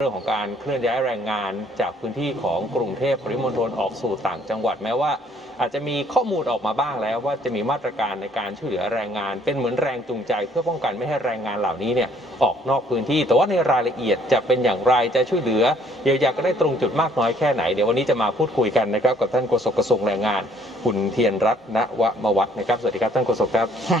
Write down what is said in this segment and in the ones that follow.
เรื่องของการเคลื่อนย้ายแรงงานจากพื้นที่ของกรุงเทพปริมณฑลออกสู่ต่างจังหวัดแม้ว่า อาจจะมีข้อมูลออกมาบ้างแล้ว ว่าจะมีมาตรการในการช่วยเหลือแรงงาน เป็นเหมือนแรงจูงใจ เพื่อป้องกันไม่ให้แรงงานเหล่านี้เนี่ยออกนอกพื้นที่ แต่ว่าในรายละเอียดจะเป็นอย่างไรจะช่วยเหลือเยียวยาก็ได้ตรงจุดมากน้อยแค่ไหนเดี๋ยววันนี้จะมาพูดคุยกันนะครับกับท่านโฆษกกระทรวงแรงงานคุณเทียนรัตน์ณวมวัฒน์นะครับสวัสดีครับท่านโฆษกครับค่ะ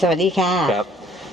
สวัสดีค่ะครับ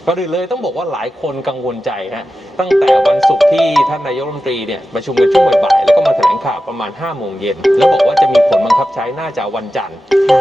ก่อนอื่นเลยต้องบอกว่าหลายคนกังวลใจฮะตั้งแต่วันศุกร์ที่ท่านนายกรัฐมนตรีเนี่ยประชุมกันช่วงบ่ายๆแล้วก็มาแถลงข่าวประมาณ5โมงเย็นแล้วบอกว่าจะมีผลบังคับใช้น่าจะวันจันทร์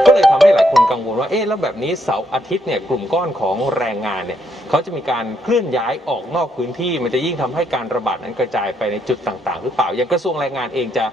ก็เลยทำให้หลายคนกังวลว่าเอ๊ะแล้วแบบนี้เสาร์อาทิตย์เนี่ยกลุ่มก้อนของแรงงานเนี่ยเขาจะมีการเคลื่อนย้ายออกนอกพื้นที่ มันจะยิ่งทำให้การระบาดนั้นกระจายไปในจุดต่าง ๆ หรือเปล่าอย่างกระทรวงแรงงานเองจะ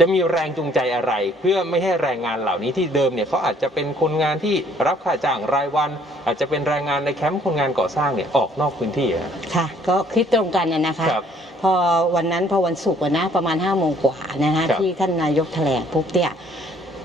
จะมีแรงจูงใจอะไร เพื่อไม่ให้แรงงานเหล่านี้ที่เดิมเนี่ยเขาอาจจะเป็นคนงานที่รับค่าจ้างรายวัน อาจจะเป็นแรงงานในแคมป์คนงานก่อสร้างเนี่ยออกนอกพื้นที่อะ ค่ะ ก็คิดตรงกันนะนะคะครับพอวันนั้นพอวันศุกร์อะนะประมาณ5้าโมงกว่านะคะครับ ที่ท่านนายกแถลงปุ๊บเนี่ย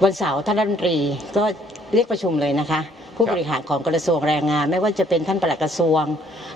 วันเสาร์ท่านรัฐมนตรีก็เรียกประชุมเลยนะคะ ผู้ครับบริหารของกระทรวงแรงงาน ไม่ว่าจะเป็นท่านปลัดกระทรวง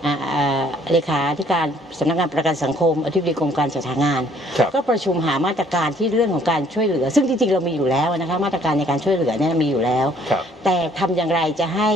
อ่าอ่าเลขาธิการสำนักงานประกันสังคม อธิบดีกรมการจัดหางานครับก็ประชุมหามาตรการที่เรื่องของการช่วยเหลือ ซึ่งจริงๆเรามีอยู่แล้วนะคะมาตรการในการช่วยเหลือเนี่ยมีอยู่แล้วครับแต่ทำอย่างไรจะให้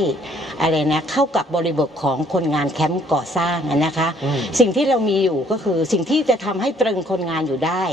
อะไรนะเข้ากับบริบทของคนงานแคมป์ก่อสร้างอะนะคะอืมสิ่งที่เรามีอยู่ก็คือสิ่งที่จะทำให้ตรึงคนงานอยู่ได้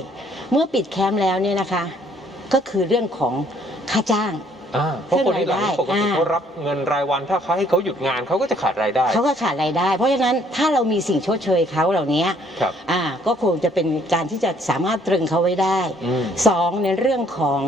เมื่อปิดแคมป์แล้วเนี่ยนะคะ ก็คือเรื่องของค่าจ้าง อ่าเพราะคนที่เหล่านี้ปกติอ่าเขารับเงินรายวัน ถ้าเขาให้เขาหยุดงานเขาก็จะขาดรายได้ เขาก็ขาดรายได้ เพราะฉะนั้นถ้าเรามีสิ่งชดเชยเขาเหล่านี้ครับอ่าก็คงจะเป็นการที่จะสามารถตรึงเขาไว้ได้อืมสองในเรื่องของ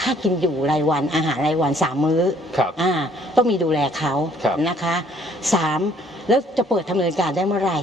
ค่ากินอยู่รายวันอาหารรายวันสามมื้อครับอ่าต้องมีดูแลเขาครับนะคะสามแล้วจะเปิดทำเนินการได้เมื่อไหร่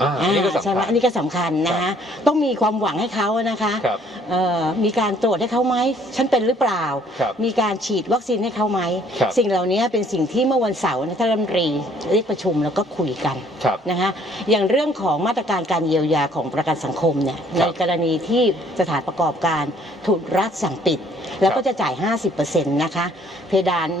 อ่าอันนี้ก็อ่าใช่สำไหมคัญอันนี้ก็สำคัญนะคะต้องมีความหวังให้เขานะคะครับเอ่อมีการตรวจให้เขาไหมฉันเป็นหรือเปล่า ครับมีการฉีดวัคซีนให้เขาไหม ครับ สิ่งเหล่านี้เป็นสิ่งที่เมื่อวันเสาร์นะท่านรัฐมนตรีเรียกประชุมแล้วก็คุยกัน ครับ นะคะอย่างเรื่องของมาตรการการเยียวยาของประกันสังคมเนี่ยในกรณีที่สถานประกอบการถูกรัฐสั่งปิด แล้วก็จะจ่าย 50%นะคะเพดานไ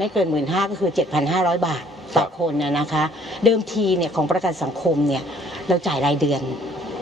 ม่เกิน 1 5ื่นก็คือ 7,500 บาท ต่อครับคนนะนะคะ เดิมทีเนี่ยของประกันสังคมเนี่ยเราจ่ายรายเดือน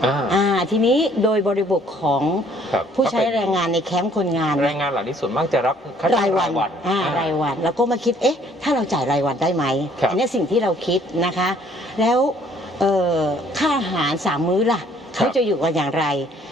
อ่า อ่าทีนี้โดยบริบทของครับผู้ใช้ก็เป็น แรงงานในแคมป์คนงานแรงงานเหล่านี้ส่วนมากจะรับค่าจ้างรายวันอ่าอ่า รายวันแล้วก็มาคิดเอ๊ะถ้าเราจ่ายรายวันได้ไหมครับ อันี้สิ่งที่เราคิดนะคะ แล้วเอ่อค่าอาหารสามมื้อล่ะเขาจะอยู่กันอย่างไร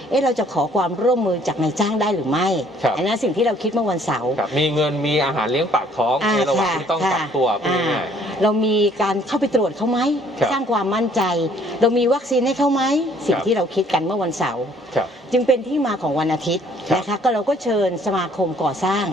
เอ๊ะเราจะขอความร่วมมือจากนายจ้างได้หรือไม่ครับ อันนี้สิ่งที่เราคิดเมื่อวันเสาร์ ครับมีเงินมีอาหารเลี้ยงปากท้องอ่าในระหว่างค่ะที่ต้องค่ะกักตัวพูดอ่าง่าย เรามีการเข้าไปตรวจเขาไหมครับสร้างความมั่นใจ เรามีวัคซีนให้เขาไหมสิ่งครับที่เราคิดกันเมื่อวันเสาร์ๆครับจึงเป็นที่มาของวันอาทิตย์ครับ นะคะก็เราก็เชิญสมาคมก่อสร้าง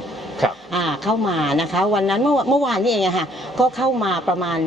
ครับ อ่าเข้ามานะคะ วันนั้นเมื่อเมื่อวานนี่เองอะค่ะก็เข้ามาประมาณ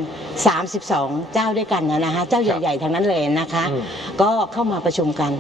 32 เจ้าด้วยกันนะนะคะเจ้าครับใหญ่ๆทั้งนั้นเลยนะคะ อืม ก็เข้ามาประชุมกัน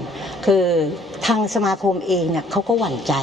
คือทางสมาคมเองเนี่ยเขาก็หวั่นใจ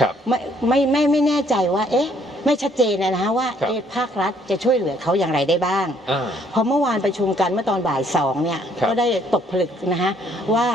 ครับ ไม่ไม่ไม่ไม่แน่ใจว่า เอ๊ะ ไม่ชัดเจนนะนะคะว่าครับเอ๊ะภาครัฐจะช่วยเหลือเขาอย่างไรได้บ้าง อ่าพอเมื่อวานประชุมกันเมื่อตอนบ่ายสองเนี่ยครับก็ได้ตกผลึกนะคะว่า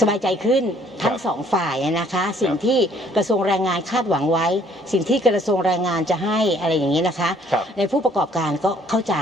สบายใจขึ้นทั้งครับสองฝ่ายนะคะ สิ่งครับที่กระทรวงแรงงานคาดหวังไว้ สิ่งที่กระทรวงแรงงานจะให้อะไรอย่างนี้นะคะ ครับในผู้ประกอบการก็เข้าใจ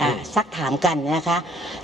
อ่าอืม ซักถามกันนะคะ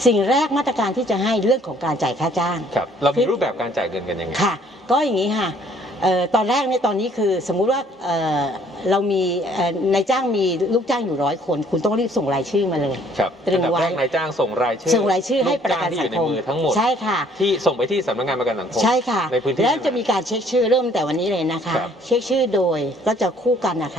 สิ่งแรกมาตรการที่จะให้เรื่องของการจ่ายค่าจ้าง ครับ เราคืมีอรูปแบบการจ่ายเงินกันยังไง ค่ะ ก็อย่างนี้ค่ะเอ่อ ตอนแรกเนี่ยตอนนี้คือสมมุติว่าเอ่อเรามีเอ่อนายจ้างมีลูกจ้างอยู่ร้อยคน คุณต้องรีบส่งรายชื่อมาเลยครับตรึอังนดับไว้แรกนายจ้างส่งรายชื่อส่งรายชื่อให้ประกันลูจ้างที่อสังยู่ในคมมือทั้งหมดใช่ค่ะ ที่ส่งไปที่สำนักงานประกันสังคมใช่ค่ะในพื้นที่แล้วจะมีการเช็คชื่อเริ่มแต่วันนี้เลยนะคะครับเช็คชื่อโดยก็จะคู่กันนะค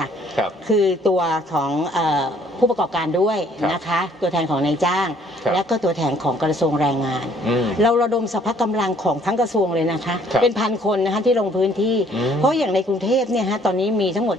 ะครับคือตัวของเออ ผู้ประกอบการด้วยครับนะคะ ตัวแทนของนายจ้าง ครับและก็ตัวแทนของกระทรวงแรงงาน อืมเราระดมสภาพกำลังของทั้งกระทรวงเลยนะคะ ครับเป็นพันคนนะคะที่ลงพื้นที่ อืม เพราะอย่างในกรุงเทพเนี่ยฮะตอนนี้มีทั้งหมด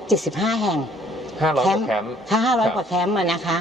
575 แห่ง ห้าร้อยกว่าแคมป์ถ้าครับ500กว่าแคมป์อะนะคะ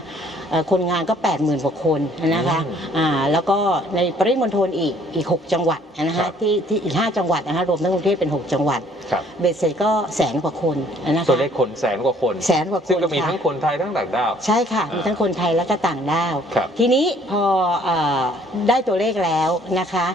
เอ่อคนงานก็ 80,000กว่าคนนะคะอืมอ่าแล้วก็ในปริมณฑลอีกอีก 6 จังหวัดนะครัคะบ ที่ที่อีก 5 จังหวัดนะคะรวมทั้งกรุงเทพเป็น 6 จังหวัด ครับเบ็ดเสร็จก็แสนกว่าคนนะคะตัวเลขคนแสนกว่าคน แสนกว่าคนซึ่งก็มีค่ะ ทั้งคนไทยทั้งต่างด้าว ใช่ค่ะ อ่ามีมีทั้งคนไทยและก็ต่างด้าว ครับทีนี้พอเออได้ตัวเลขแล้วนะคะ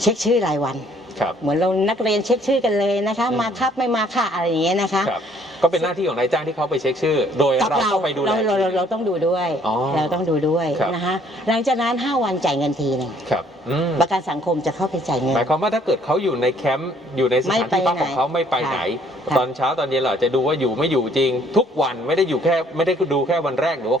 เช็คชื่อรายวัน ครับเหมือนเรานักเรียนเช็คชื่อกันเลยนะคะ อืม มาครับไม่มาค่ะอะไรอย่างเงี้ยนะคะ ครับ ก็เป็นหน้าที่ของนายจ้างที่เขาไปเช็คชื่อ โดยกับเราเราก็ไปดูแล เราเราเราเราต้องดูด้วย อ๋อเราต้องดูด้วยครับ นะคะหลังจากนั้น 5 วันจ่ายเงินทีหนึ่งครับอืมประกันสังคมจะเข้าไปจ่ายเงิน หมายความว่าถ้าเกิดเขาอยู่ในแคมป์อยู่ในสถานที่พักของเขาไม่ไปไหน ค่ะ ตอนเช้าตอนเย็นเราจะดูว่าอยู่ไม่อยู่จริง ทุกวันไม่ได้อยู่แค่ไม่ได้ดูแค่วันแรกหรือว่า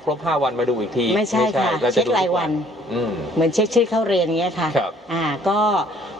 ครบ 5 วันมาดูอีกทีไม่ใช่ค่ะเราจะเช็คดูทุกรายวัน อืม เหมือนเช็คชื่อเข้าเรียนอย่างเงี้ยค่ะ ครับ อ่า ก็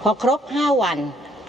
พอครบ 5 วัน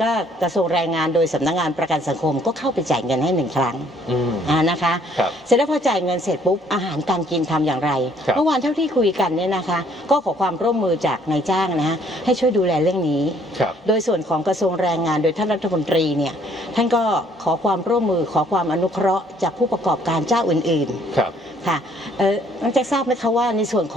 ก็กระทรวงแรงงานโดยสำนักงานประกันสังคมก็เข้าไปจ่ายเงินให้หนึ่งครั้งอืมอ่านะคะครับเสร็จแล้วพอจ่ายเงินเสร็จปุ๊บอาหารการกินทำอย่างไรครับเมื่อวานเท่าที่คุยกันเนี่ยนะคะ ก็ขอความร่วมมือจากนายจ้างนะฮะให้ช่วยดูแลเรื่องนี้ครับโดยส่วนของกระทรวงแรงงานโดยท่านรัฐมนตรีเนี่ยท่านก็ขอความร่วมมือขอความอนุเคราะห์จากผู้ประกอบการเจ้าอื่นๆ ครับค่ะเออน้องแจ็คทราบไหมคะว่าในส่วนข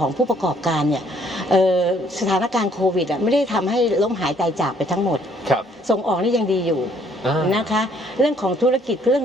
องผู้ประกอบการเนี่ยเอ่อสถานการณ์โควิดอะไม่ได้ทำให้ล้มหายตายจากไปทั้งหมดครับส่งออกนี่ยังดีอยู่อ่านะคะ เรื่องของธุรกิจเรื่อง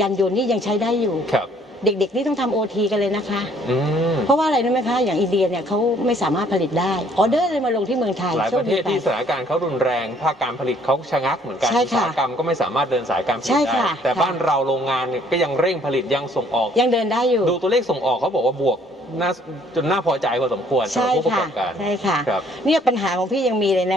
ยานยนต์นี่ยังใช้ได้อยู่ครับ เด็กๆนี่ต้องทำโอทีกันเลยนะคะ อืมเพราะว่าอะไรรู้ไหมคะ อย่างอินเดียเนี่ยเขาไม่สามารถผลิตได้ ออเดอร์เลยมาลงที่เมืองไทยหลายประเทศที่สถานการณ์เขารุนแรงภาคการผลิตเขาชะงักเหมือนกันใช่อุตค่ะสาหกรรมก็ไม่สามารถเดินสายการผลิตใช่ได้ ค่ะแต่ค่ะ บ้านเราโรงงานเนี่ยก็ยังเร่งผลิตยังส่งออก ยังเดินได้อยู่ ดูตัวเลขส่งออกเขาบอกว่าบวกน่าจนน่าพอใจพอสมควรสำหรัใช่บผู้ประกค่ะอบการ ใช่ค่ะ ครับ เนี่ยปัญหาของพี่ยังมีเลยน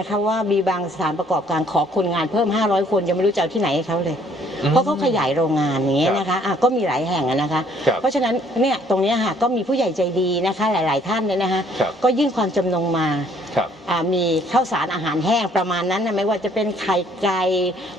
ะคะว่ามีบางสถานประกอบการขอคนงานเพิ่ม 500 คนยังไม่รู้จะเอาที่ไหนให้เขาเลยอืม เพราะเขาขยายโรงงานอย่างเงี้ยครับนะคะอะก็มีหลายแห่งอะนะคะ ครับเพราะฉะนั้นเนี่ยตรงเนี้ยค่ะก็มีผู้ใหญ่ใจดีนะคะหลาย ๆ ท่านเนี่ยนะคะครับ ก็ยื่นความจำนงมา ครับ อ่ามีข้าวสารอาหารแห้งประมาณนั้นนะไม่ว่าจะเป็นไข่ไก่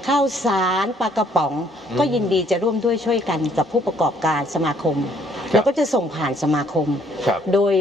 ข้าวสารปลากระป๋องอืมก็ยินดีจะร่วมด้วยช่วยกันกับผู้ประกอบการสมาคมครับ แล้วก็จะส่งผ่านสมาคม ครับโดย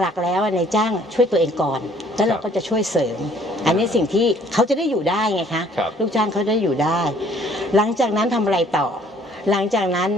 หลักๆแล้วในายจ้างช่วยตัวเองก่อน แล้วเราก็จะช่วยเสริม อันนี้สิ่งที่เขาจะได้อยู่ได้ไงคะครับ ลูกจ้างเขาได้อยู่ได้ หลังจากนั้นทำอะไรต่อ หลังจากนั้น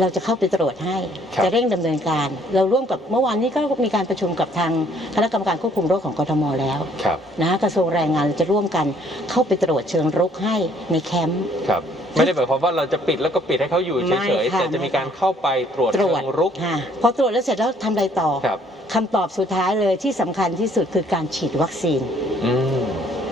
เราจะเข้าไปตรวจให้ ครับจะเร่งดำเนินการ เราร่วมกับเมื่อวานนี้ก็มีการประชุมกับทางคณะกรรมการควบคุมโรคของกทมแล้วครับ นะคะกระทรวงแรงงานเราจะร่วมกันเข้าไปตรวจเชิงรุกให้ในแคมป์ ครับ ไม่ได้หมายความว่าเราจะปิดแล้วก็ปิดให้เขาอยู่ไม่เฉยๆค่ะแต่จะมีไม่การเข้าไปตรวจตรวจเชิงรุกค่ะพอตรวจแล้วเสร็จแล้วทำอะไรต่อครับคำตอบสุดท้ายเลยที่สำคัญที่สุดคือการฉีดวัคซีนอืม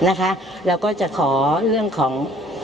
นะคะเราก็จะขอเรื่องของ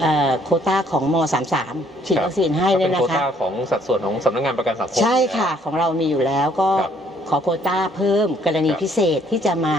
เอ่อโควต้าของม 33 ฉีดครับวัคซีนให้ก็เนี่เป็นยโควนะคะต้าของสัดส่วนของสำนักงานประกันสังคมใช่ค่ะของเรามีอยู่แล้วก็ครับขอโควต้าเพิ่มกรณีครับพิเศษที่จะมา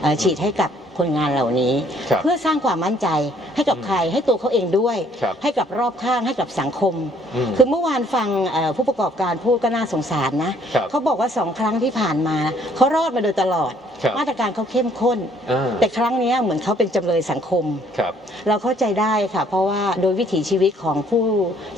เอ่อฉีดให้กับ คนงานเหล่านี้ ครับเพื่อสร้างความมั่นใจให้กับอืมใครให้ตัวเขาเองด้วย ครับให้กับรอบข้างให้กับสังคม อืมคือเมื่อวานฟังเอ่อผู้ประกอบการพูดก็น่าสงสารนะครับเขาบอกว่าสองครั้งที่ผ่านมาเขารอดมาโดยตลอด ครับ มาตรการเขาเข้มข้น อ่าแต่ครั้งเนี้ยเหมือนเขาเป็นจำเลยสังคม ครับ เราเข้าใจได้ค่ะ เพราะว่าโดยวิถีชีวิตของผู้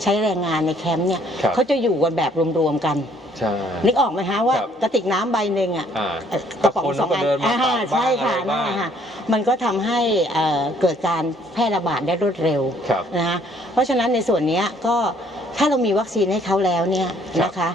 ใช้แรงงานในแคมป์เนี่ยครับ เขาจะอยู่กันแบบรวมๆกันใช่ นึกออกไหมฮะว่าครับกระติกน้ำใบหนึ่งอะอ่าเอ่อกระป๋องคนสองก็อันเดินมาอ่าฝากใช่ค่ะบ้างนั่นอะไรบ้างแหละค่ะมันก็ทำให้เอ่อเกิดการแพร่ระบาดได้รวดเร็ว ครับ นะคะเพราะฉะนั้นในส่วนเนี้ยก็ถ้าเรามีวัคซีนให้เขาแล้วเนี่ยครับนะคะ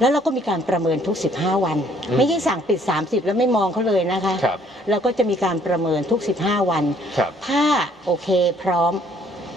แล้วเราก็มีการประเมินทุก 15 วัน อืม ไม่ใช่สั่งปิด 30 แล้วไม่มองเขาเลยนะคะ ครับ เราก็จะมีการประเมินทุก 15 วัน ครับ ถ้าโอเคพร้อม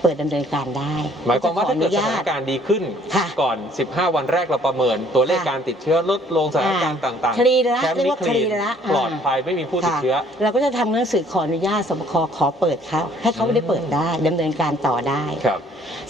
เปิดดำเนินการได้หมายความว่าจะขอถ้าอเกินุดสญาถานตการณ์ดีขึ้น ค่ะก่อน 15 วันแรกเราประเมิน ตัวเลขค่ะการติดเชื้อลดลงสถานการณ์ต่างๆคลีนละแคมป์เรียกว่าคคลีลีนนละปลอดภัยไม่มีผู้ติดเชื้อเราก็จะทำหนังสือขออนุญาตสบคขอเปิดเขาให้เขาอืม ได้เปิดได้ดำเนินการต่อได้ ครับ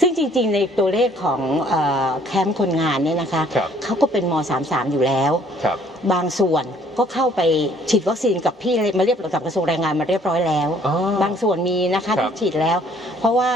ซึ่งจริงๆ ในตัวเลขของเอ่อแคมป์คนงานเนี่ยนะคะครับ เขาก็เป็นม 33 อยู่แล้ว ครับ บางส่วนก็เข้าไปฉีดวัคซีนกับพี่มาเรียบกับกระทรวงแรงงานมาเรียบร้อยแล้ว อ๋อบางส่วนมีนะคะครับที่ฉีดแล้ว เพราะว่า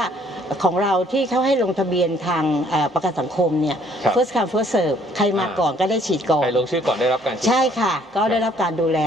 ของเราที่เขาให้ลงทะเบียนทางเอ่อประกันสังคมเนี่ย ครับ first come first serve ใครมาอ่าก่อนก็ได้ฉีดก่อน ใครลงชื่อก่อนได้รับการฉีด ใช่ค่ะ ก็ได้รับการดูแล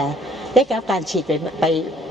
ได้รับการฉีดไปไป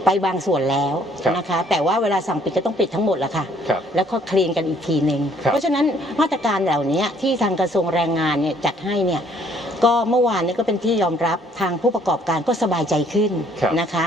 ไปบางส่วนแล้วครับ นะคะ แต่ว่าเวลาสั่งปิดก็ต้องปิดทั้งหมดแหละค่ะ ครับ แล้วก็คลีนกันอีกทีหนึ่งครับเพราะฉะนั้นมาตรการเหล่านี้ที่ทางกระทรวงแรงงานเนี่ยจัดให้เนี่ย ก็เมื่อวานเนี้ก็เป็นที่ยอมรับทางผู้ประกอบการก็สบายใจขึ้นครับนะคะ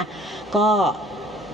ก็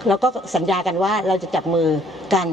เราก็สัญญากันว่าเราจะจับมือกัน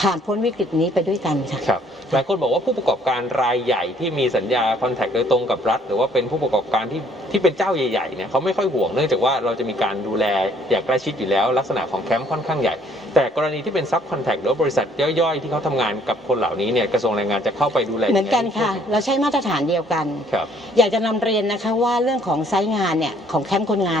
ผ่านพ้นวิกฤตนี้ไปด้วยกันค่ะ ครับหลายคนบอกว่าผู้ประกอบการรายใหญ่ที่มีสัญญาคอนแทคโดยตรงกับรัฐ หรือว่าเป็นผู้ประกอบการที่ที่เป็นเจ้าใหญ่ๆเนี่ยเขาไม่ค่อยห่วงเนื่องจากว่าเราจะมีการดูแลอย่างใกล้ชิดอยู่แล้ว ลักษณะของแคมป์ค่อนข้างใหญ่ แต่กรณีที่เป็นซับคอนแทคหรือว่าบริษัทย่อยๆ ที่เขาทำงานกับคนเหล่านี้เนี่ยกระทรวงแรงงานจะเข้าไปดูแลเหมือนกันยังไงค่ะ เราใช้มาตรฐานเดียวกัน ครับอยากจะนำเรียนนะคะว่าเรื่องของไซต์งานเนี่ยของแคมป์คนงาน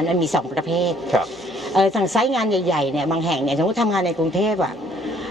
มันมีสองประเภท ครับ เออทางไซต์งานใหญ่ๆเนี่ยบางแห่งเนี่ยสมมติทำงานในกรุงเทพอะ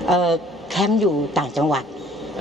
เออแคมป์อยู่ต่างจังหวัด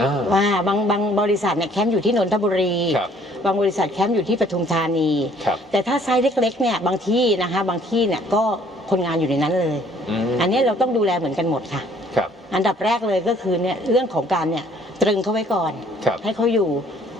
อ่าว่าบางบางบริษัทเนี่ยแคมป์อยู่ที่นนทบุรีครับบางบริษัทแคมป์อยู่ที่ปทุมธานีครับแต่ถ้าไซส์เล็กๆเนี่ยบางที่นะคะบางที่เนี่ยก็คนงานอยู่ในนั้นเลยอืมอันนี้เราต้องดูแลเหมือนกันหมดค่ะครับอันดับแรกเลยก็คือเนี่ยเรื่องของการเนี่ยตรึงเขาไว้ก่อนครับให้เขาอยู่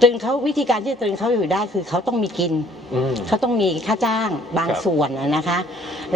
ตรึงเขาวิธีการที่จะตรึงเขาอยู่ได้คือเขาต้องมีกิน อืม เขาต้องมีค่าจ้างบางครับ ส่วนนะนะคะ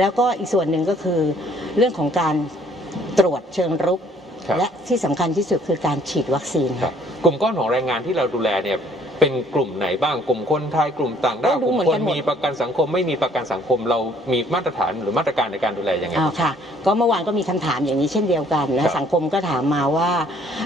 แล้วก็อีกส่วนหนึ่งก็คือเรื่องของการตรวจเชิงรุก ครับและที่สำคัญที่สุดคือการฉีดวัคซีน ครับ กลุ่มก้อนของแรงงานที่เราดูแลเนี่ย เป็นกลุ่มไหนบ้างกลุ่มคนไทยกลุ่มต่างด้าวก็ดูกลุ่มเหมือนคนกันหมดมีประกันสังคม ไม่มีประกันสังคมเรามีมาตรฐานหรือมาตรการในการดูแลยังไงอ้าวค่ะ ก็เมื่อวานก็มีคำถามอย่างนี้เช่นเดียวกันครันะบสังคมก็ถามมาว่า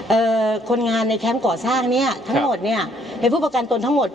เอ่อคนงานในแคมป์ก่อสร้างเนี่ยทั้คงรับหมดเนี่ยเป็นผู้ประกันตนทั้งหมด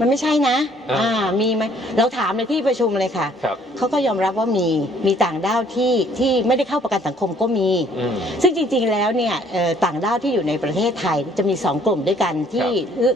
มันไม่ใช่นะอ่า อ่ามีไหมเราถามในที่ประชุมเลยค่ะครับเขาก็ยอมรับว่ามีมีต่างด้าวที่ที่ไม่ได้เข้าประกันสังคมก็มี อืม ซึ่งจริงๆ แล้วเนี่ยเอ่อต่างด้าวที่อยู่ในประเทศไทยจะมี 2 กลุ่มด้วยกันที่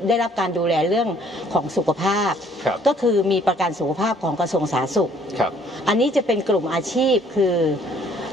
ได้รับการดูแลเรื่องของสุขภาพ ครับ ก็คือมีประกันสุขภาพของกระทรวงสาธารณสุข ครับ อันนี้จะเป็นกลุ่มอาชีพคือ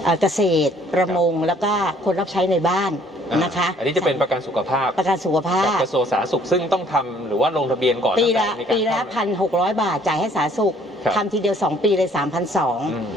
เอ่อเกษตรประมง แล้วก็คนรับใช้ในบ้านอ่า นะคะ อันนี้จะเป็นประกันสุขภาพประกันสุขภากับพกระทรวงสาธารณสุขซึ่งต้องทำหรือว่าลงทะเบียนก่อนปีตั้งละแต่มีการปีละเข้าพันหกร้อยบาทจ่ายให้สาธารณสุขครับทำทีเดียว 2 ปีเลย3 0 0อืม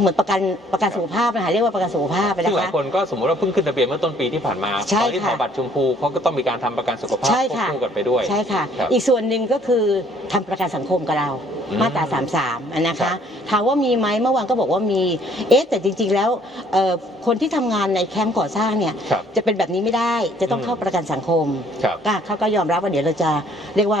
เหมือนประกันประกันสุขภาพนะคะเรียกว่าประกันสุขภาพไปซึ่งนะหลายคะคนก็สมมติว่าเพิ่งขึ้นทะเบียนเมื่อต้นปีที่ผ่านมาใช่ตอนที่ค่ะทำบัตรชมพูเขาก็ต้องมีการทำประกันสุขภาพใช่ควบค่ะคู่กันไปด้วยใช่ค่ะครับอีกส่วนหนึ่งก็คือทำประกันสังคมกับเราอื มมาตรา33อะนะครัคะบถามว่ามีไหมเมื่อวานก็บอกว่ามีเอ๊ะแต่จริงๆแล้วเอ่อคนที่ทำงานในแคมป์ก่อสร้างเนี่ยครับจะเป็นแบบนี้ไม่ได้จะต้องอืมเข้าประกันสังคมครับ ก็เขาก็ยอมรับว่าเดี๋ยวเราจะเรียกว่า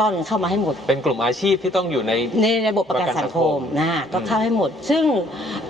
ต้อนกันเข้ามาให้หมด เป็นกลุ่มอาชีพที่ต้องอยู่ใน ในระบบประกันสังคมนะก็เข้าให้หมด ซึ่ง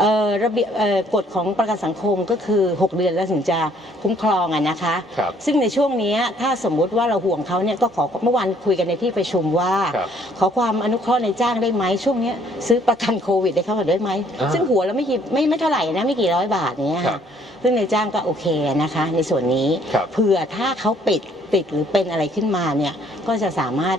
เอ่อระเบียบเอ่อกฎของประกันสังคมก็คือ 6 เดือนแล้วถึงจะคุ้มครองอะนะคะ ครับซึ่งในช่วงนี้ถ้าสมมุติว่าเราห่วงเขาเนี่ยก็ขอเมื่อวานคุยกันในที่ประชุมว่า ครับขอความอนุเคราะห์ในจ้างได้ไหมช่วงเนี้ยซื้อประกันโควิดได้เข้ามาได้ไหม อ่าซึ่งหัวแล้วไม่กี่ไม่ไม่เท่าไหร่นะไม่กี่ร้อยบาทเนี้ยครัค่ะบซึ่งในจ้างก็โอเคนะคะ ในส่วนนี้ครับ เผื่อถ้าเขาปิดติดหรือเป็นอะไรขึ้นมาเนี่ยก็จะสามารถ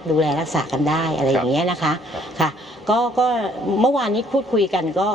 ดูแลรักษากันได้อะไรอย่างเงี้ยนะคะครับค่ะ ก็ก็เมื่อวานนี้พูดคุยกันก็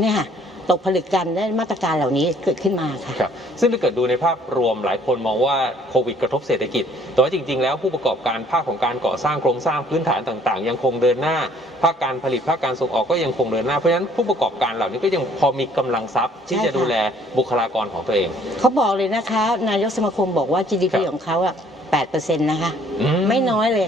เนี่ยค่ะ ตกผลึกกันได้มาตรการเหล่านี้เกิดขึ้นมาค่ะ ครับซึ่งถ้าเกิดดูในภาพรวมหลายคนมองว่าโควิดกระทบเศรษฐกิจ แต่ว่าจริง ๆ แล้วผู้ประกอบการภาคของการก่อสร้างโครงสร้างพื้นฐานต่างๆ ยังคงเดินหน้า ภาคการผลิตภาคการส่งออกก็ยังคงเดินหน้า เพราะฉะนั้นผู้ประกอบการเหล่านี้ก็ยังพอมีกำลังทรัพย์ที่ใช่จะค่ะดูแลบุคลากรของตัวเอง เขาบอกเลยนะคะ นายกสมาคมบอกว่า GDP ครับของเขาอะ8%นะคะ อืไม่น้อยเลย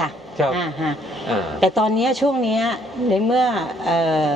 ค่ะครับ อ่าฮะอ่า แต่ตอนเนี้ยช่วงเนี้ยในเมื่อเอ่อ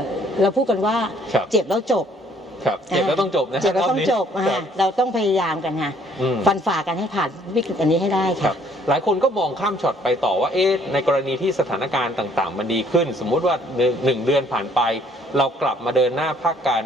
เราพูดกันว่าครับ เจ็บแล้วจบ ครับเจ็บแล้วต้องจบนะเจ็บแล้วต้องรนี้จบอะครับเราต้องพยายามกันค่ะอืม ฟันฝ่ากันให้ผ่านวิกฤตอันนี้ให้ได้ครัค่ะบหลายคนก็มองข้ามช็อตไปต่อว่าเอ๊ะในกรณีที่สถานการณ์ต่าง ๆ มันดีขึ้น สมมุติว่าหนึ่งหนึ่งเดือนผ่านไป เรากลับมาเดินหน้าภาคการ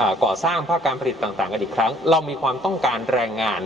อ่าก่อสร้างภาคการผลิตต่าง ๆ กันอีกครั้ง เรามีความต้องการแรงงาน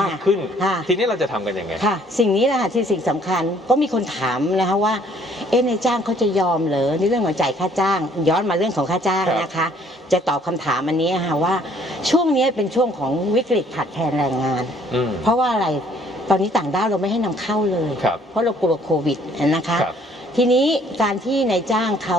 มากขึ้น ค่ะ ทีนี้เราจะทำกันยังไง ค่ะ สิ่งนี้แหละค่ะที่สิ่งสำคัญก็มีคนถามนะคะว่า เอ๊ะในายจ้างเขาจะยอมเหรอในเรื่องของจ่ายค่าจ้าง ย้อนมาเรื่องของค่าจ้างครับนะคะ จะตอบคำถามอันนี้ค่ะว่า ช่วงนี้เป็นช่วงของวิกฤตขาดแคลนแรงงาน อืม เพราะว่าอะไรตอนนี้ต่างด้าวเราไม่ให้นำเข้าเลย ครับเพราะเรากลัวโควิดนะคะ ครับ ทีนี้การที่นายจ้างเขา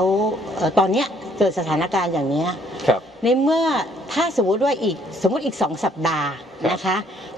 เอ่อตอนเนี้ย เกิดสถานการณ์อย่างเนี้ยครับ ในเมื่อถ้าสมมุติว่าอีกสมมติอีกสองสัปดาห์ครับนะคะ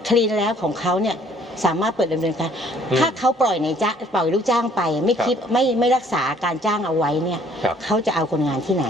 คลีนแล้วของเขาเนี่ยสามารถเปิดดำเนินการอืมถ้าเขาปล่อยในจ้างปล่อยลูกจ้างไป ไม่ครับคิดไม่ไม่รักษาการจ้างเอาไว้เนี่ยครับเขาจะเอาคนงานที่ไหน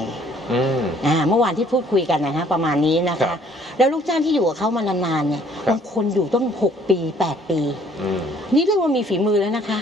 อืมอ่าเมื่อวานที่พูดคุยกันนะฮะประมาณนี้นะครัคะบแล้วลูกจ้างที่อยู่กับเขามานานๆเนี่ยครับบางคนอยู่ต้อง 6 ปี 8 ปีอืมนี่เรียกว่ามีฝีมือแล้วนะคะ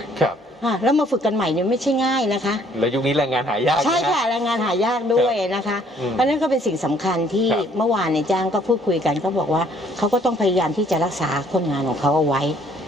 ครับอ่าแล้วมาฝึกกันใหม่เนี่ยไม่ใช่ง่ายนะคะ แล้วยุคนี้แรงงานหายากใช่นฮค่ะแรงงานหายากด้วยนะคะอืมเพราะฉะนั้นก็เป็นสิ่งสำคัญที่ครับเมื่อวานในยจ้างก็พูดคุยกันก็บอกว่าเขาก็ต้องพยายามที่จะรักษาคนงานของเขาเอาไว้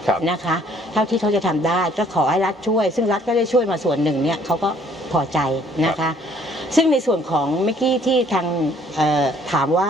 ครับนะคะ เท่าที่เขาจะทำได้ก็ขอให้รัฐช่วย ซึ่งรัฐก็ได้ช่วยมาส่วนหนึ่งเนี่ยเขาก็พอใจนะคะ ซึ่งในส่วนของเมื่อกี้ที่ทางเอ่อถามว่า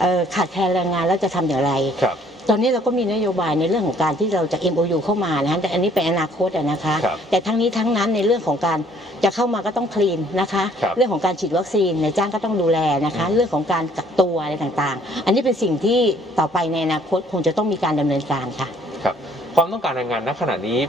เอ่อขาดแคลนแรงงานแล้วจะทำอย่างไรครับ ตอนนี้เราก็มีนโยบายในเรื่องของการที่เราจะ MOU เข้ามานะฮะแต่อันนี้เป็นอนาคตอะนะคะ ครับแต่ทั้งนี้ทั้งนั้นในเรื่องของการจะเข้ามาก็ต้องคลีนนะคะ ครับเรื่องของการฉีดวัคซีนในายจ้างก็ต้องดูแลนะคะอืมเรื่องของการกักตัวอะไรต่างๆ อันนี้เป็นสิ่งที่ต่อไปในอนาคตคงจะต้องมีการดำเนินการค่ะ ครับความต้องการแรงงานณขณะนี้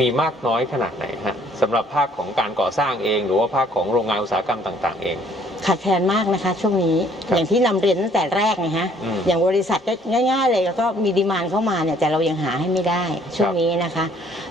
มีมากน้อยขนาดไหนฮะสำหรับภาคของการก่อสร้างเอง หรือว่าภาคของโรงงานอุตสาหกรรมต่าง ๆ เอง ขาดแคลนมากนะคะ ช่วงนี้ครับอย่างที่นำเรียนตั้งแต่แรกไงฮะอืมอย่างบริษัทก็ง่าย ๆ เลยแล้วก็มีดีมานเข้ามาเนี่ยแต่เรายังหาให้ไม่ได้ช่วงนี้นะคะ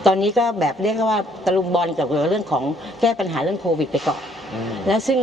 ตอนนี้ก็แบบเรียกว่าตะลุมบอลกับเรื่องของแก้ปัญหาเรื่องโควิดไปก่อน อืม แล้วซึ่ง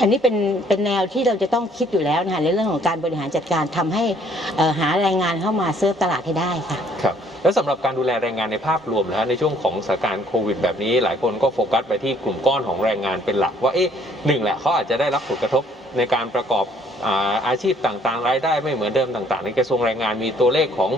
อันนี้เป็นเป็นแนวที่เราจะต้องคิดอยู่แล้วนะคะในเรื่องของการบริหารจัดการทำให้เอ่อหาแรงงานเข้ามาเซิร์ฟตลาดให้ได้ค่ะ ครับ แล้วสำหรับการดูแลแรงงานในภาพรวมนะฮะในช่วงของสถานการณ์โควิดแบบนี้ หลายคนก็โฟกัสไปที่กลุ่มก้อนของแรงงานเป็นหลัก ว่าเอ๊ะหนึ่งแหละเขาอาจจะได้รับผลกระทบในการประกอบอาอาชีพต่างๆ รายได้ไม่เหมือนเดิมต่างๆ ในกระทรวงแรงงานมีตัวเลขของ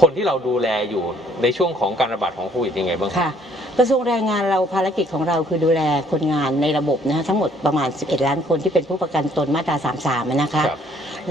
คนที่เราดูแลอยู่ในช่วงของการระบาดของโควิดยังไงบ้างครับค่ะ กระทรวงแรงงานเราภารกิจของเราคือดูแลคนงานในระบบนะคะทั้งหมดประมาณ 11 ล้านคนที่เป็นผู้ประกันตนมาตรา 33 นะคะ ครับ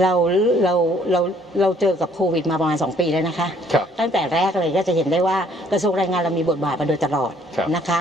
เราเราเราเราเจอกับโควิดมาประมาณ 2 ปีแล้วนะคะ ครับ ตั้งแต่แรกเลยก็จะเห็นได้ว่ากระทรวงแรงงานเรามีบทบาทมาโดยตลอดครับนะคะ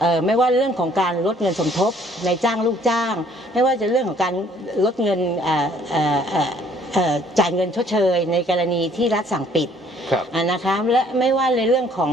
เอ่อไม่ว่าเรื่องของการลดเงินสมทบในจ้างลูกจ้าง ไม่ว่าจะเรื่องของการลดเงินเอ่อเอ่อเอ่อเอ่อจ่ายเงินชดเชย ในกรณีที่รัฐสั่งปิด ครับอะนะคะและไม่ว่าในเรื่องของ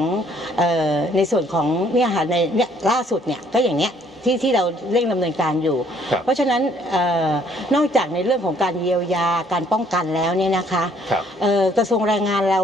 เออในส่วนของเนี่ยค่ะในเนี่ยล่าสุดเนี่ยก็อย่างเนี้ยที่ที่เราเร่งดำเนินการอยู่ครับเพราะฉะนั้นเออนอกจากในเรื่องของการเยียวยาการป้องกันแล้วเนี่ยนะคะครับเอ่อกระทรวงแรงงานเรา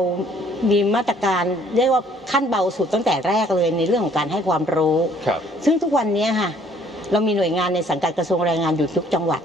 มีมาตรการเรียกว่าขั้นเบาสุดตั้งแต่แรกเลยในเรื่องของการให้ความรู้ครับซึ่งทุกวันนี้ค่ะเรามีหน่วยงานในสังกัดกระทรวงแรงงานอยู่ทุกจังหวัด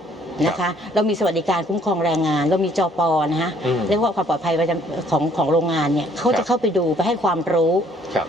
นะคะ เรามีสวัสดิการคุ้มครองแรงงาน เรามีจปนะคะอืมเรียกว่าความปลอดภัยประจำของของโรงงานเนี่ยเขาครัจะบ เข้าไปดูไปให้ความรู้ครับ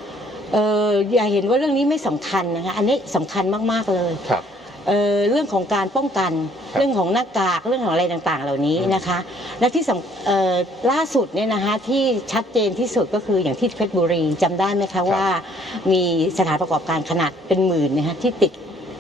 เอออย่าเห็นว่าเรื่องนี้ไม่สำคัญนะคะอันนี้สำคัญมากๆเลย ครับ เอ่อเรื่องของการป้องกันครับเรื่องของหน้ากากเรื่องของอะไรต่างๆ เหล่านี้อืมนะคะ และที่สำเอ่อล่าสุดเนี่ยนะคะที่ชัดเจนที่สุดก็คืออย่างที่เพชรบุรีจำได้ไหมคะว่า มีสถานประกอบการขนาดเป็นหมื่นนะคะที่ติด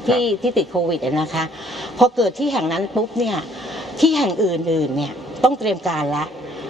ที่ที่ติดโควิดอะนะคะพอเกิดที่แห่งนั้นปุ๊บเนี่ยที่แห่งอื่นๆเนี่ยต้องเตรียมการละ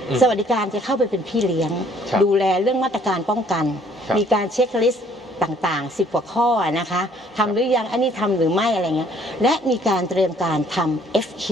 อืมสวัสดิการจะเข้าไปเป็นพี่เลี้ยงครับดูแลเรื่องมาตรการป้องกันครับมีการเช็คลิสต์ต่างๆ 10 กว่าข้อนะคะทำหรือยังอันนี้ทำหรือไม่อะไรเงี้ยและมีการเตรียมการทำ FQ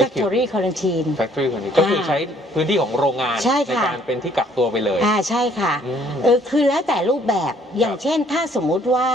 Factory Quarantine แฟคทอรี่คนนี้ก็คือใช้พื้นที่ของโรงงานใช่ค่ะการเป็นที่กักตัวไปเลยอ่าใช่ค่ะอืมเออคือแล้วแต่รูปแบบอย่างครับเช่นถ้าสมมุติว่า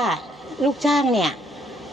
ลูกจ้างเนี่ย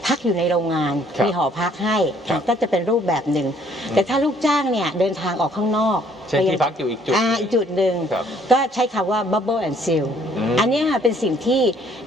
พักอยู่ในโรงงานครับมีหอพักให้ครับ ก็จะเป็นรูปแบบหนึ่งอืมแต่ถ้าลูกจ้างเนี่ยเดินทางออกข้างนอกเช่นไปยังที่พักอยู่อีกจุด อ่าหนึ่งอีกจุดหนึ่งครับก็ใช้คำว่า bubble and seal อืม อันเนี้ยค่ะเป็นสิ่งที่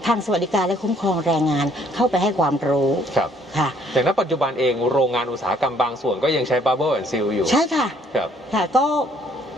ทางสวัสดิการและคุ้มครองแรงงานเข้าไปให้ความรู้ครับ ค่ะ แต่ณปัจจุบันเองโรงงานอุตสาหกรรมบางส่วนก็ยังใช้ Bubble and Seal อยู่ ใช่ค่ะ ครับ ค่ะก็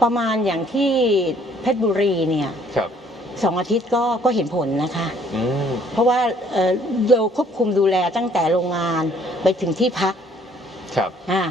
ประมาณอย่างที่เพชรบุรีเนี่ย ครับ สองอาทิตย์ก็ก็เห็นผลนะคะ อืม เพราะว่าเอ่อเราควบคุมดูแลตั้งแต่โรงงานไปถึงที่พักครับ อ่า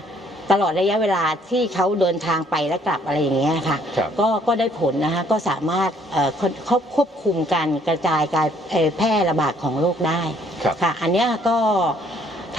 ตลอดระยะเวลาที่เขาเดินทางไปและกลับอะไรอย่างเงี้ยค่ะ ครับ ก็ก็ได้ผลนะคะก็สามารถเอ่อควควควบคุมการกระจายการเอ่อแพร่ระบาดของโรคได้ครับ ค่ะ อันเนี้ยก็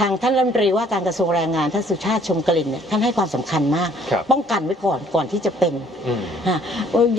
ทางท่านรัฐมนตรีว่าการกระทรวงแรงงานท่านสุชาติชมกลิ่นเนี่ยท่านให้ความสำคัญมาก ครับป้องกันไว้ก่อนก่อนที่จะเป็นอืมฮะ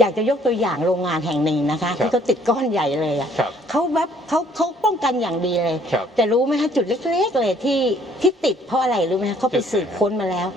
อยากจะยกตัวอย่างโรงงานแห่งหนึ่งนะคะครับที่เขาติดก้อนใหญ่เลยอะครับเขาแบบเขาเขาป้องกันอย่างดีเลย ครับแต่รู้ไหมคะจุดเล็กๆเลยที่ที่ติดเพราะอะไรรู้ไหมคะเขาไปจุดไหนสืบค้นมาแล้ว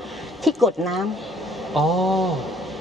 ที่กดน้ำอ๋อ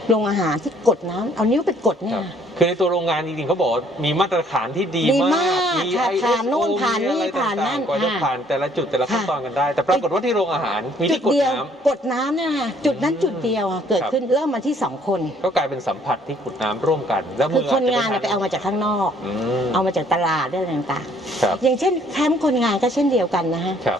โรงอาหารที่กดน้ำเอานิ้วไปกดเนี่คยรับ คือในตัวโรงงานจริงๆเขาบอกว่ามีมาตรฐานที่ดีดีมามากกมี ค่ะ ISO ผ่านโน่นผ่านนี่มีอะไรผ่านนั่นต่งๆกว่าจะอ่าผ่านแต่ละจุดแต่ละขั้นค่ะ ตอนกันได้ แต่ปรากฏว่าที่โรงอาหารมีจุที่ดกดเดียวน้ำ กดน้ำเนี่ยค่ะจุดนั้นอืมจุดเดียวอะเกิดครับ ขึ้นเริ่มมาที่สองคน ก็กลายเป็นสัมผัสที่ขุดน้ำร่วมกัน แล้วคืมืออคนงานจจะอะไปเอามาจากข้างนอก อืมเอามาจากตลาดเรื่องอะไรต่างครับ ๆอย่างเช่นแคมป์คนงานก็เช่นเดียวกันนะฮะครับ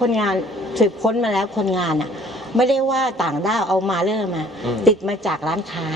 คนงานสืบค้นมาแล้วคนงานอะไม่ได้ว่าต่างด้าวเอามาเรื่องมา อืม ติดมาจากร้านค้า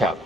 ครับ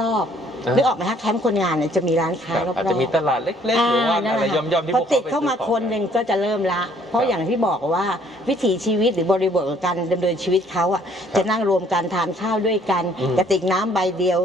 รอบๆ นึกออกไหมฮะแคมป์คนงานเนี่ยจะมีร้านค้าครับรอบๆอาจจะมีตลาดเล็กๆหรือว่านั่นอะไรแหละย่อมๆที่พพอวกติดไปเข้ามาซื้อของคนหนึ่งก็จะเริ่มละ เพราะครับอย่างที่บอกว่าวิถีชีวิตหรือบริบทของการดำเนินชีวิตเขาอะครับจะนั่งรวมกันทานข้าวด้วยกันอืมกระติกน้ำใบเดียว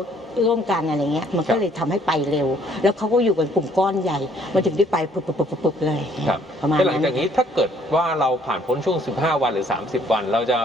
ร่วมกันอะไรเงี้ยมันครัก็บ เลยทำให้ไปเร็ว แล้วเขาก็อยู่กันกลุ่มก้อนใหญ่มันถึงได้ไปปุ๊บๆๆๆเลยครับประมาณแล้วหลังนั้นจากนี้ถ้าเกิดว่าเราผ่านพ้นช่วง 15 วันหรือ 30 วัน เราจะ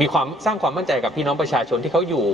มีความสร้างความมั่นใจกับพี่น้องประชาชนที่เขาอยู่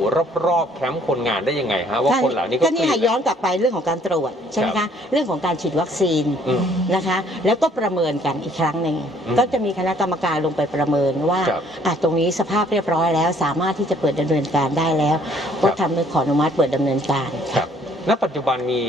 รอบๆแคมป์คนงานได้ยังไงฮะว่าคนเหล่านี้ก็ก็นี่ค่ะเปลี่ย้อนกลับไปเรื่องของการตรวจใช่ไหมครัคะบเรื่องของการฉีดวัคซีนอืมนะคะ แล้วก็ประเมินกันอีกครั้งหนึ่งอืมก็จะมีคณะกรรมการลงไปประเมินว่าครับอะตรงนี้สภาพเรียบร้อยแล้ว สามารถที่จะเปิดดำเนินการได้แล้ว ก็ทำให้ขออนุมัติเปิดดำเนินการครับ ณปัจจุบันมี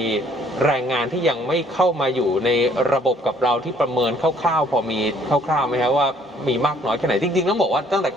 แรงงานที่ยังไม่เข้ามาอยู่ในระบบกับเราที่ประเมินคร่าวๆ พอมีคร่าวๆไหมครับว่ามีมากน้อยแค่ไหนจริงๆต้องบอกว่าตั้งแต่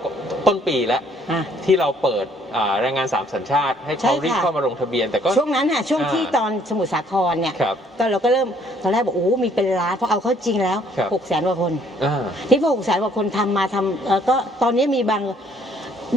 ต้นปีแล้ว อะ ที่เราเปิดอ่าแรงงานสามสัญชาติ ให้เขาใช่ค่ะ รีบเข้ามาลงทะเบียนแต่ก็ ช่วงนั้นค่ะช่วงอ่า ที่ตอนสมุทรสาครเนี่ยครับก็เราก็เริ่มตอนแรกบอกโอ้โหมีเป็นล้านพอเอาเข้าจริงแล้วครับ6กแสนกว่าคน อ่าที่พอหกแสนกว่าคนทำมาทำเอ่อก็ตอนนี้มีบาง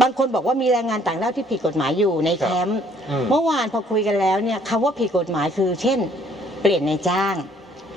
บางคนบอกว่ามีแรงงานต่างด้าวที่ผิดกฎหมายอยู่ในครับแคมป์อืม เมื่อวานพอคุยกันแล้วเนี่ยคำว่าผิดกฎหมายคือ เช่น เปลี่ยนในจ้าง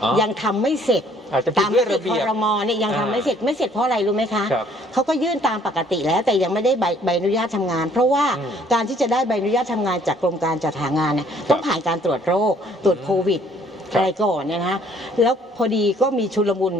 อ๋อ ยังทำไม่เสร็จอาจจะผิดตามด้วยมติระเบีคยอบรมอเนี่ยยังทำอ่าไม่เสร็จไม่เสร็จเพราะอะไรรู้ไหมคะครับเขาก็ยื่นตามปกติแล้วแต่ยังไม่ได้ใบใบอนุญาตทำงาน เพราะว่าอืมการที่จะได้ใบอนุญาตทำงานจากกรมการจัดหางานเนี่ยต้องผ่านการตรวจโรคตรวจโควิดครับอะไรก่อนเนี่ยนะฮะแล้วพอดีก็มีชุลมุน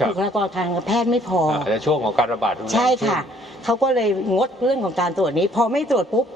ครับ บุคลากรทางการแพทย์ไม่พอออาจจะช่วงของการระบาดรุนแรงใช่ค่ะขึ้นเขาก็เลยงดเรื่องของการตรวจนี้ พอไม่ตรวจปุ๊บ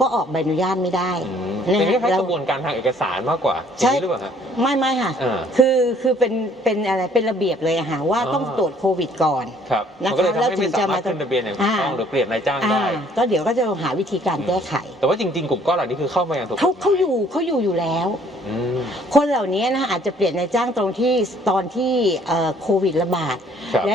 ก็ออกใบอนุญาตไม่ได้อืมนะเป็นฮะแค่เรากระบวนการทางเอกสารมากกว่าใช่อย่างนี้หรือเปล่าฮะไม่ไม่ค่ะอ่าคือคือเป็นเป็นอะไรเป็นระเบียบเลยอะค่ะว่าอ๋อต้องตรวจโควิดก่อนครับนะคะมันก็เลยทำแล้วให้ถึไม่งจะสามารถมาขึ้นทะเบียนอย่างถูกต้องอ่าหรือเปลี่ยนนายจ้างอ่าได้ก็เดี๋ยวก็จะหาวิธีการแก้ไข แต่ว่าจริงๆ กลุ่มก้อนเหล่านี้คือเข้ามาอย่างถูกกฎหเขามเขาอยู่เขาอยู่อยู่แล้วอืมคนเหล่านี้นะคะอาจจะเปลี่ยนในจ้างตรงที่ตอนที่เอ่อโควิดระบาดครับและ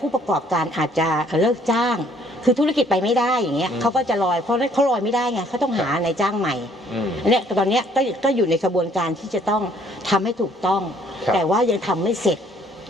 ผู้ประกอบการอาจจะเลิกจ้าง คือธุรกิจไปไม่ได้อย่างเงี้ยอืมเขาก็จะลอยเพราะเขาลอยไม่ได้ไงเขาต้องหาในจ้างใหม่อืมเนี่ยตอนเนี้ยก็ก็อยู่ในกระบวนการที่จะต้องทำให้ถูกต้องครับแต่ว่ายังทำไม่เสร็จ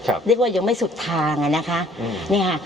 ครับเรียกว่ายังไม่สุดทางอะนะคะอืมเนี่ยค่ะ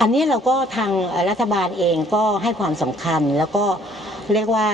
อันนี้เราก็ทางเอ่อรัฐบาลเองก็ให้ความสำคัญแล้วก็เรียกว่า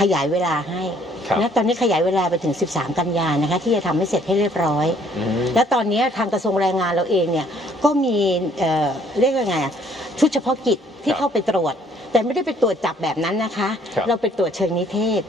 ขยายเวลาให้ครับนะตอนนี้ขยายเวลาไปถึง 13 กันยานะคะที่จะทำให้เสร็จให้เรียบร้อยอืมและตอนนี้ทางกระทรวงแรงงานเราเองเนี่ยก็มีเอ่อเรียกว่าไงอะชุดเฉพาะกิจ ที่ครับเข้าไปตรวจ แต่ไม่ได้ไปตรวจจับแบบนั้นนะคะ ครับ เราไปตรวจเชิงนิเทศ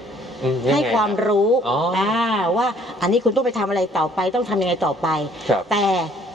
อืมยังไงให้ความรู้อ๋ออ่าว่าอันนี้คุณต้องไปทำอะไรต่อไปต้องทำยังไงต่อไป ครับแต่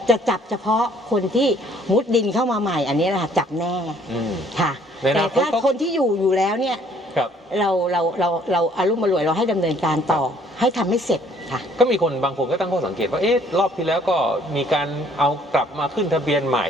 จะจับเฉพาะคนที่มุดดินเข้ามาใหม่ อันนี้แหละค่ะจับแน่อืมค่ะ ในอแต่นาคตถ้าก็ คนที่อยู่อยู่แล้วเนี่ย ครับ เราเราเราเราอารุมมารวยเราให้ดำเนินการต่อ ให้ทำให้เสร็จ ค่ะ ก็มีคนบางคนก็ตั้งข้อสังเกตว่าเอ๊ะรอบที่แล้วก็มีการเอากลับมาขึ้นทะเบียนใหม่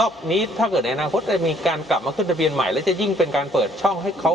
รอบนี้ถ้าเกิดในอนาคตจะมีการกลับมาขึ้นทะเบียนใหม่ แล้วจะยิ่งเป็นการเปิดช่องให้เขา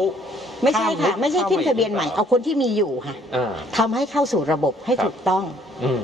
ไม่ใช่ข้ามยุค่ะคไม่ใช่ข้ามขึ้นมาอีกทะเบียนใหม่หรือเปล่าเอาคนที่มีอยู่ค่ะอ่าทำให้เข้าสู่ระบบให้ครับถูกต้อง อืม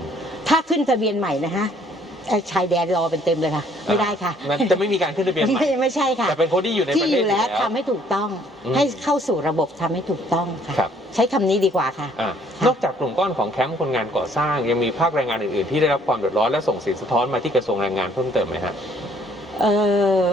ถ้าขึ้นทะเบียนใหม่นะคะ ไอ้ชายแดนรอเป็นเต็มเลยค่ะ ไม่ได้ค่ะ มันจะไม่มีการขึ้นทะเบียนใหม่ไม่ไม่ใช่ค่ะ แต่เป็นคนที่อยู่ในปที่ระอเทศยู่แล้วอยู่ทำให้ถูกต้องอืมให้เข้าสู่ระบบทำให้ถูกต้องค่ะ ครับใช้คำนี้ดีกว่าค่ะอ่าค่ะนอกจากกลุ่มก้อนของแคมป์คนงานก่อสร้าง ยังมีภาคแรงงานอื่นๆที่ได้รับความเดือดร้อนและส่งเสียงสะท้อนมาที่กระทรวงแรงงานเพิ่มเติมไหมฮะ เออ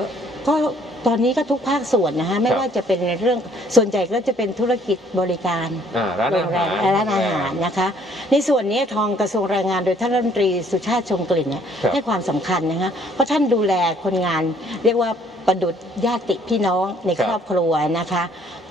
ก็ ตอนนี้ก็ทุกภาคส่วนนะคะไม่ครับว่าจะเป็นในเรื่องส่วนใหญ่ก็จะเป็นธุรกิจบริการอ่าร้านโรอางแรหามรร้านอาหารนะคะ ในส่วนนี้ทางกระทรวงแรงงานโดยท่านรัฐมนตรีสุชาติชมกลิ่นเนี่ยครับ ให้ความสำคัญนะคะเพราะท่านดูแลคนงาน เรียกว่าประดุษญาติพี่น้องในครับครอบครัวนะคะ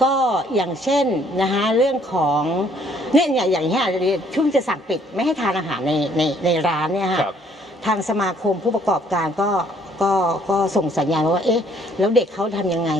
ก็อย่างเช่นนะคะเรื่องของเนี่ยอย่างอย่างเงี้ยช่วงจะสั่งปิดไม่ให้ทานอาหารในในในร้านเนี่ยค่ะ ครับ ทางสมาคมผู้ประกอบการก็ ก็ก็ส่งสัญญาณมาว่าเอ๊ะแล้วเด็กเขาทำยังไง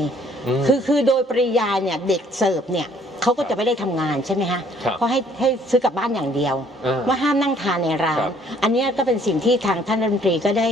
มคือคือโดยปริยายเนี่ยเด็กเสิร์ฟเนี่ยเขาก็จะไม่ได้ทำงานใช่ไหมฮะครับเขาให้ให้ซื้อกลับบ้านอย่างเดียว อ่าว่าห้ามนั่งทานในร้าครันบอันเนี้ยก็เป็นสิ่งที่ทางท่านรัฐมนตรีก็ได้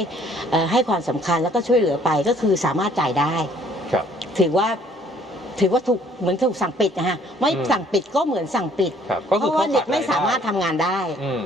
เอ่อให้ความสำคัญแล้วก็ช่วยเหลือไปก็คือสามารถจ่ายได้ ครับ ถือว่าถือว่าถูกเหมือนถูกสั่งปิดนะฮะไม่อืม สั่งปิดก็เหมือนสั่งปิด ครับก็เพคือราะว่าขเด็กไม่ขดสามารถทำงานได้ อืม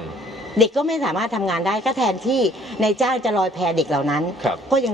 เด็กก็ไม่สามารถทำงานได้ก็แทนที่ในายจ้างจะลอยแพเด็กเหล่านั้นครับก็ยัง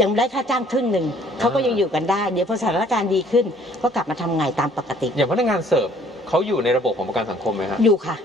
ยังได้ค่าจ้างครึ่งหนึ่งเขาก็ยังอยู่กันได้ เดี๋ยวพอสถานการณ์ดีขึ้น ก็กลับมาทำงานตามปกติ อย่างพนักงานเสิร์ฟเขาอยู่ในระบบของประกันสังคมไหมฮะอยู่ค่ะ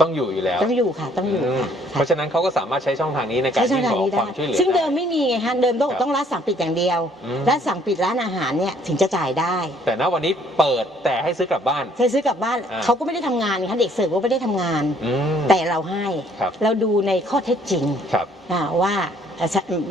ต้องอยู่อยู่แล้วต้องอยู่ค่ะต้องอยู่อืมค่ะเพราะฉะนั้นเขาก็สามารถใช้ช่องทางนี้ในการใช้ช่อยื่งนทางขอนี้คได้วามช่วยเหลือซึ่งเดิมได้ไม่มีไงฮะเดิมต้องครับต้องรัดสั่งปิดอย่างเดียวอืมรัดสั่งปิดร้านอาหารเนี่ยถึงจะจ่ายได้ แต่ณวันนี้เปิดแต่ให้ซื้อกลับบ้านเคยซื้อกลับบ้านอ่าเขาก็ไม่ได้ทำงานค่ะเด็กเสิร์ฟก็ไม่ได้ทำงานอืมแต่เราให้ครับเราดูในข้อเท็จจริงครับอ่าว่าเอ่อ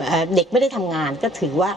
เอ่อเด็กไม่ได้ทำงานก็ถือว่า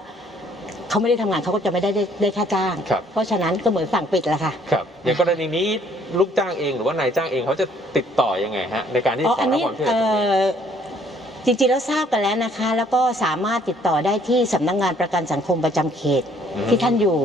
เขาไม่ได้ทำงานเขาก็จะไม่ได้ได้ได้ค่าจ้าง ครับ เพราะฉะนั้นก็เหมือนสั่งปิดแหละค่ะ ครับอย่างกรณีนี้ลูกจ้างเองหรือว่านายจ้างเองเขาจะติดต่อยังไงฮะในการที่อ๋อ ขออันรับนี้ความช่วยเหลืเอ่อตรงนี้ อจริงๆ แล้วทราบกันแล้วนะคะ แล้วก็สามารถติดต่อได้ที่สำนักงานประกันสังคมประจำเขตอืม ที่ท่านอยู่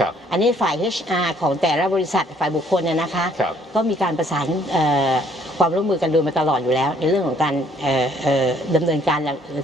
ครับ อันนี้ฝ่าย HR ของแต่ละบริษัทฝ่ายบุคคลเนี่ยนะคะ ครับ ก็มีการประสานเอ่อ ความร่วมมือกันโดยมาตลอดอยู่แล้ว ในเรื่องของการเอ่อเอ่อดำเนินการ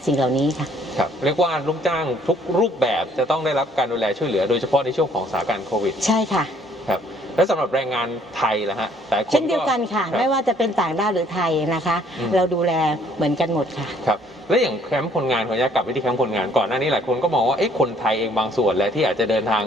สิ่งเหล่านี้ค่ะครับเรียกว่าลูกจ้างทุกรูปแบบจะต้องได้รับการดูแลช่วยเหลือ โดยเฉพาะในช่วงของสถานการณ์โควิด ใช่ค่ะครับและสำหรับแรงงานไทยล่ะฮะแต่คนเช่นเดียวกันค่ะรับไม่ว่าจะเป็นต่างด้าวหรือไทยนะคะอืมเราดูแลเหมือนกันหมดค่ะครับและอย่างแคมป์คนงานขออนุญาตกลับไปที่แคมป์คนงานก่อนหน้านี้หลายคนก็มองว่าเอ๊ะคนไทยเองบางส่วนแหละที่อาจจะเดินทาง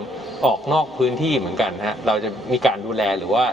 ออกนอกพื้นที่เหมือนกันฮะเราจะมีการดูแลหรือว่า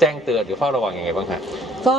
แจ้งเตือนหรือเฝ้าระวังยังไงบ้างฮะ ก็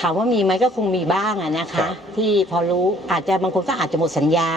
ถามว่ามีไหมก็คงมีบ้างอะนะครัคะ บที่พอรู้อาจจะบางคนก็อาจจะหมดสัญญา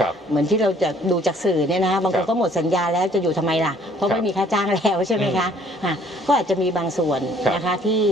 ครับ เหมือนที่เราจะดูจากสื่อเนี่ยนะคะบางคครันบก็หมดสัญญาแล้วจะอยู่ทำไมล่ะ เพราะครับไม่มีค่าจ้างแล้วใช่ไหมคะอะก็อาจจะมีบางส่วนครับนะคะที่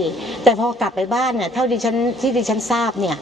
แต่พอกลับไปบ้านเนี่ยเท่าดิฉันที่ดิฉันทราบเนี่ย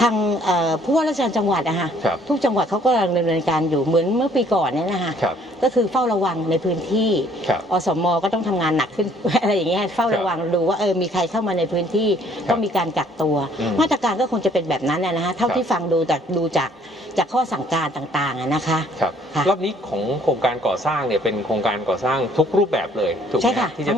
ทางเอ่อผู้ว่าราชการจังหวัดอะค่ะครับทุกจังหวัดเขาก็กำลังดำเนินการอยู่เหมือนเมื่อปีก่อนเนี่ยนะคะครับก็คือเฝ้าระวังในพื้นที่ครับอสมก็ต้องทำงานหนักขึ้น อะไรอย่างเงี้ยเฝ้าระวังดูว่าเออมีใครเข้ามาในพื้นที่ครับต้องมีการกักตัวอืมมาตรการก็คงจะเป็นแบบนั้นนะนะคะเท่าครับที่ฟังดูจากดูจากจากข้อสั่งการต่างๆอะนะคะครับค่ะรอบนี้ของโครงการก่อสร้างเนี่ยเป็นโครงการก่อสร้างทุกรูปแบบเลยถูกไหใช่มค่ะฮะที่จะ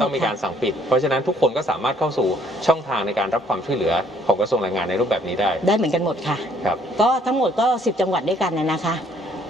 ต้องมีทั้งหมดการสั่งปิด เพราะฉะนั้นทุกคนก็สามารถเข้าสู่ช่องทางในการรับความช่วยเหลือของกระทรวงแรงงานในรูปแบบนี้ได้ ได้เหมือนกันหมดค่ะครับก็ทั้งหมดก็ 10 จังหวัดด้วยกันนะนะคะ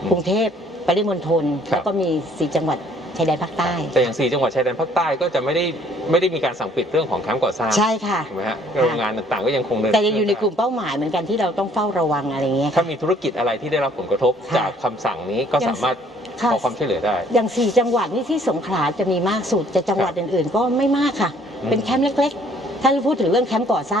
อืมกรุงเทพปริมณฑลครับแล้วก็มี 4 จังหวัด ชายแดนภาคใต้ แต่อย่างสี่จังหวัดชายแดนภาคใต้ก็จะไม่ได้ไม่ได้มีการสั่งปิดเรื่องของแคมป์ก่อสร้างใช่ค่ะถูกไหมฮะโรงงานต่างๆก็ยังคงเดินแต่ยังอยู่ในกลุ่มเป้าหมายเหมือนกันที่เราต้องเฝ้าระวังอะไรอย่างเงี้ยถ้าค่ะมีธุรกิจอะไรที่ได้รับผลกระทบค่ะจากคำสั่งนี้ก็สามารถค่ะขอความช่วยเหลือได้ อย่าง4จังหวัดนี่ที่สงขลาจะมีมากสุดแต่จังหวัดอื่นๆ ก็ไม่มากค่ะอืมเป็นแคมป์เล็กๆ ถ้าเราพูดถึงเรื่องแคมป์ก่อสร้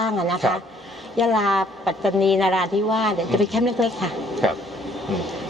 างอะนะครัคะบยะลาปัตตานีนาราธิวาสเนี่ยจะเป็นแคมป์เล็กๆค่ะครับอืม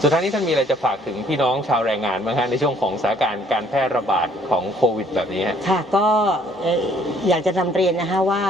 สุดท้ายนี้ท่านมีอะไรจะฝากถึงพี่น้องชาวแรงงานบ้างฮะในช่วงของสถานการณ์การแพร่ระบาดของโควิด แบบนี้ฮะ ค่ะก็เอ่ออยากจะนำเรียนนะคะว่า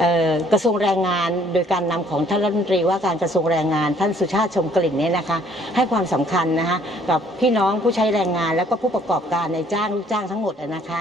เอ่อกระทรวงแรงงานโดยการนำของท่านรัฐมนตรีว่าการกระทรวงแรงงาน ท่านสุชาติชมกลิ่นเนี่ยนะคะ ให้ความสำคัญนะคะกับพี่น้องผู้ใช้แรงงาน แล้วก็ผู้ประกอบการในจ้างลูกจ้างทั้งหมดอะนะคะ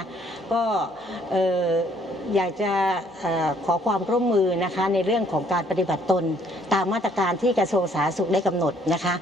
ก็เอ่อ อยากจะเอ่อขอความร่วมมือนะคะในเรื่องของการปฏิบัติตน ตามมาตรการที่กระทรวงสาธารณสุขได้กำหนดนะคะ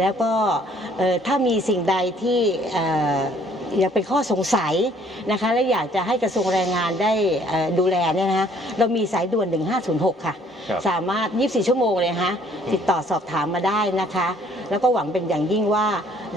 แล้วก็เอ่อถ้ามีสิ่งใดที่เอ่อยังเป็นข้อสงสัยนะคะและอยากจะให้กระทรวงแรงงานได้เอ่อดูแลเนี่ยนะคะเรามีสายด่วน 1506 ค่ะครับสามารถ 24 ชั่วโมงเลยฮะติดต่อสอบถามมาได้นะคะ แล้วก็หวังเป็นอย่างยิ่งว่า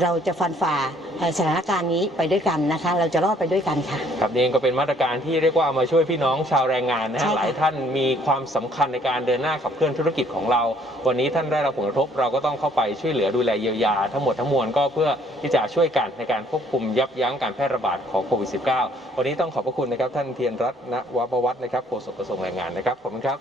เราจะฟันฝ่าเอ่อ สถานการณ์นี้ไปด้วยกันนะคะ เราจะรอดไปด้วยกันค่ะ ครับนี่เองก็เป็นมาตรการที่เรียกว่าเอามาช่วยพี่น้องชาวแรงงานนะใช่ฮะค่ะ หลายท่านมีความสำคัญในการเดินหน้าขับเคลื่อนธุรกิจของเรา วันนี้ท่านได้รับผลกระทบเราก็ต้องเข้าไปช่วยเหลือดูแลเยียวยา ทั้งหมดทั้งมวลก็เพื่อที่จะช่วยกันในการควบคุมยับยั้งการแพร่ระบาดของโควิด -19 วันนี้ต้องขอบพระคุณนะครับท่านเทียนรัตน์ณวบวัฒน์นะครับโฆษกกระทรวงแรงงานนะครับขอบคุณครั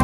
บ